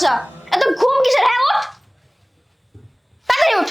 বাচ্চা এত ঘুম কিসের? হ্যাঁ ওঠ তাড়াতাড়ি উঠ।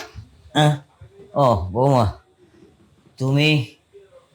ও বৌমা তুমি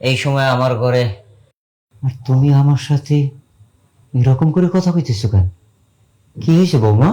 এই সময় আমার ঘরে। আর তুমি আমার সাথে এরকম করে কথা কইতেছো কেন? কি হয়েছে বৌমা?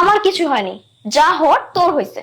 আমার কিছু হয়নি। যা হওয়ার তোর হয়েছে।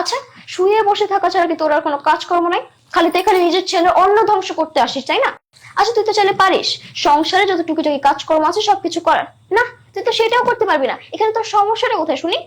আচ্ছা শুয়ে বসে থাকা ছাড়া কি তোর আর কোনো কাজকর্ম নাই? খালি তো এখানে নিজের ছেলে অন্য ধ্বংস করতে আসিস তাই না? আচ্ছা তুই তো চাইলে পারিস। সংসারে যত টুকিটাকি কাজকর্ম আছে সবকিছু করার। না তুই তো সেটাও করতে পারবি না। এখানে তোর সমস্যাটা কোথায় শুনি?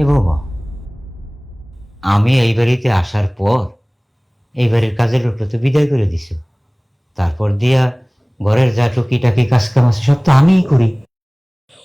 এ বাবা আমি এই বাড়িতে আসার পর এই বাড়ির কাজের লোকটা তো বিদায় করে দিছো। তারপর দিয়া ঘরের যা টুকিটাকি কাজ কাম আছে সব তো আমিই করি।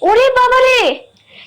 ওরে বাবারে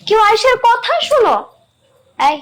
কেউ আয়সার কথা শুনো? এই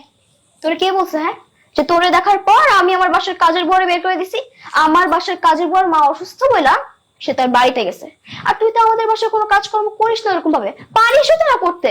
তোর কে বলছে হ্যাঁ? যে তোরে দেখার পর আমি আমার বাসার কাজের বরে বের করে দিছি। আমার বাসার কাজের বর মা অসুস্থ বইলা সে তার বাড়িতে গেছে। আর তুই তো আমাদের বাসায় কোনো কাজকর্ম করিস না এরকম ভাবে। পারিসও তো না করতে।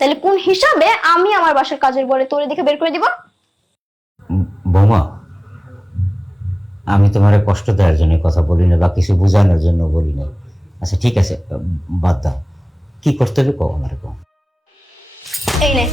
তাহলে কোন হিসাবে আমি আমার বাসার কাজের বরে তোরে দেখে বের করে দিব? বৌমা আমি তোমার কষ্ট দেওয়ার জন্য কথা বলি না বা কিছু বোঝানোর জন্য বলি না আচ্ছা ঠিক আছে বাদ দাও। কি করতে হবে কও আমার কও। এই নে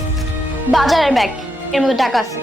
বাজারের ব্যাগ এর মধ্যে টাকা আছে।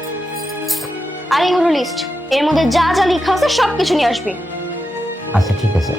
আর এই হলো লিস্ট এর মধ্যে যা যা লেখা আছে সবকিছু নিয়ে আসবি। আচ্ছা ঠিক আছে।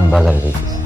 আমি বাজারে যাইতেছি।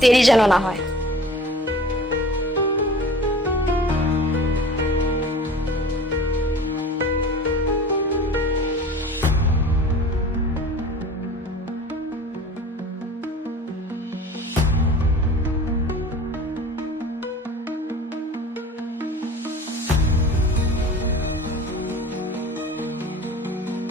দেরি যেন না হয়।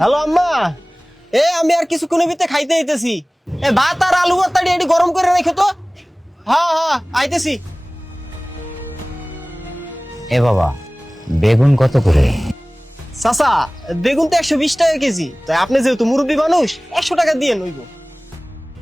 হ্যালো আম্মা। এ আমি আর কিছুক্ষণের ভিতরে খাইতে আইতেছি। এ ভাত আর আলু ভর্তাটি এটি গরম করে রেখে তো। হ্যাঁ হ্যাঁ আইতেছি। এ বাবা বেগুন কত করে? চাচা বেগুন তো একশো বিশ টাকা কেজি। তাই আপনি যেহেতু মুরব্বী মানুষ একশো টাকা দিয়ে নইব।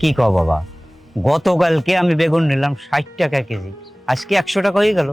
কি কও বাবা গতকালকে আমি বেগুন নিলাম ষাট টাকা কেজি। আজকে একশো টাকা হয়ে গেল।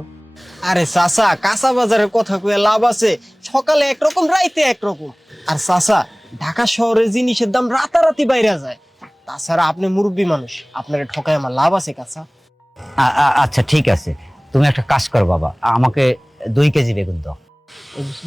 আরে চাচা কাঁচা বাজারের কথা কয়ে লাভ আছে। সকালে একরকম রাইতে একরকম। আর চাচা ঢাকা শহরে জিনিসের দাম রাতারাতি বাইরে যায়। তাছাড়া আপনি মুরব্বী মানুষ আপনার ঠকায় আমার লাভ আছে কাঁচা আচ্ছা ঠিক আছে। তুমি একটা কাজ করো বাবা। আমাকে দুই কেজি বেগুন দাও।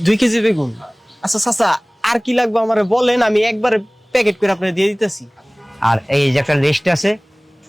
দুই কেজি বেগুন? আচ্ছা চাচা আর কি লাগবে আমারে বলেন? আমি একবারে প্যাকেট করে আপনাকে দিয়ে দিতেছি। আর এই যে একটা লিস্ট আছে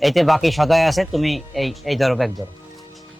এইতে বাকি সদাই আছে তুমি এই এই ধরো ব্যাগ ধরো।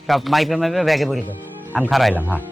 সব মাইপে মাইপে ব্যাগে ভরি দাও। আমি খারাইলাম হ্যাঁ।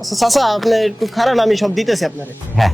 আচ্ছা চাচা আপনি একটু খারাপ আমি সব দিতেছি আপনারে। হ্যাঁ।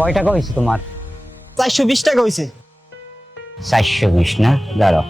কয় টাকা হয়েছে তোমার? চারশো বিশ টাকা হয়েছে চারশো বিশ না? দাঁড়াও।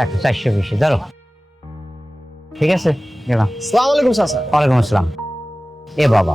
এক চারশো বিশ ধরো ঠিক আছে গেলাম। সালাম আলাইকুম চাচা। ওয়ালাইকুম আসসালাম। এ বাবা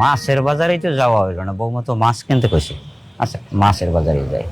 মাছের বাজারেই তো যাওয়া হইল না। বৌমা তো মাছ কিনতে কইছে। আচ্ছা মাছের বাজারে যাই।